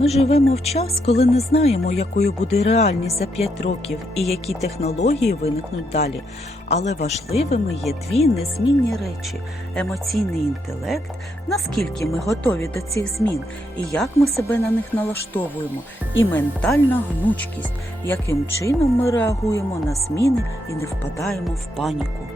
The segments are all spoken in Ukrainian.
Ми живемо в час, коли не знаємо, якою буде реальність за 5 років і які технології виникнуть далі. Але важливими є дві незмінні речі: емоційний інтелект, наскільки ми готові до цих змін, і як ми себе на них налаштовуємо, і ментальна гнучкість, яким чином ми реагуємо на зміни і не впадаємо в паніку.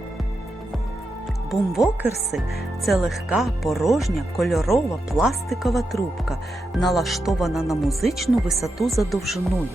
Бумвокерси це легка, порожня, кольорова пластикова трубка, налаштована на музичну висоту за довжиною.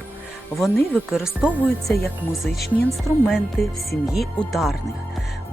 Вони використовуються як музичні інструменти в сім'ї ударних.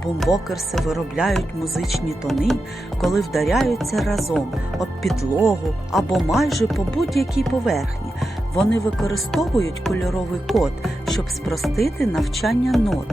Бумвокерси виробляють музичні тони, коли вдаряються разом об підлогу або майже по будь-якій поверхні. Вони використовують кольоровий код, щоб спростити навчання нот.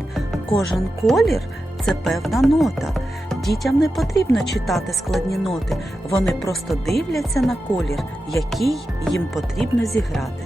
Кожен колір це певна нота. Дітям не потрібно читати складні ноти, вони просто дивляться на колір, який їм потрібно зіграти.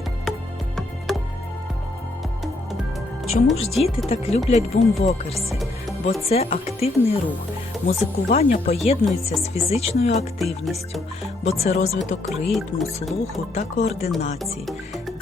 Чому ж діти так люблять бумвокерси? Бо це активний рух. Музикування поєднується з фізичною активністю, бо це розвиток ритму, слуху та координації.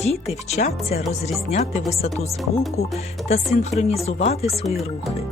Діти вчаться розрізняти висоту звуку та синхронізувати свої рухи.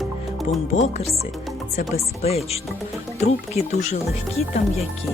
Бомбокерси це безпечно, трубки дуже легкі та м'які.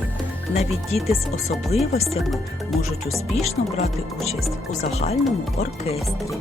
Навіть діти з особливостями можуть успішно брати участь у загальному оркестрі.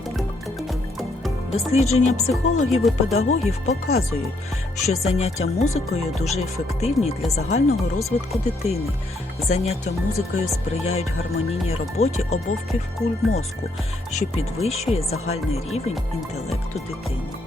Дослідження психологів і педагогів показують, що заняття музикою дуже ефективні для загального розвитку дитини. Заняття музикою сприяють гармонійній роботі обох півкуль мозку, що підвищує загальний рівень інтелекту дитини.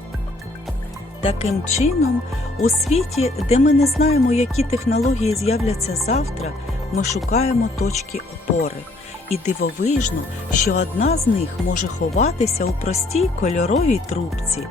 Таким чином, у світі, де ми не знаємо, які технології з'являться завтра, ми шукаємо точки опори. І дивовижно, що одна з них може ховатися у простій кольоровій трубці.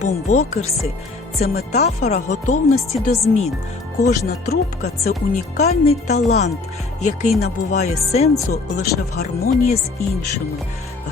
Бомвокерси це метафора готовності до змін. Кожна трубка це унікальний талант, який набуває сенсу лише в гармонії з іншими.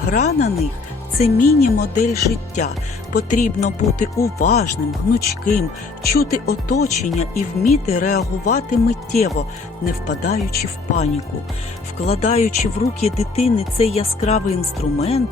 Гра на них це міні-модель життя. Потрібно бути уважним, гнучким, чути оточення і вміти реагувати миттєво, не впадаючи в паніку. Вкладаючи в руки дитини цей яскравий інструмент,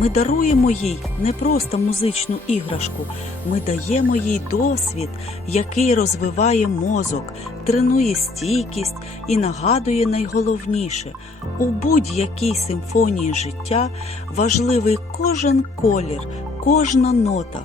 ми даруємо їй не просто музичну іграшку, ми даємо їй досвід, який розвиває мозок, тренує стійкість і нагадує найголовніше у будь-якій симфонії життя важливий кожен колір, кожна нота,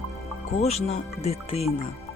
кожна дитина.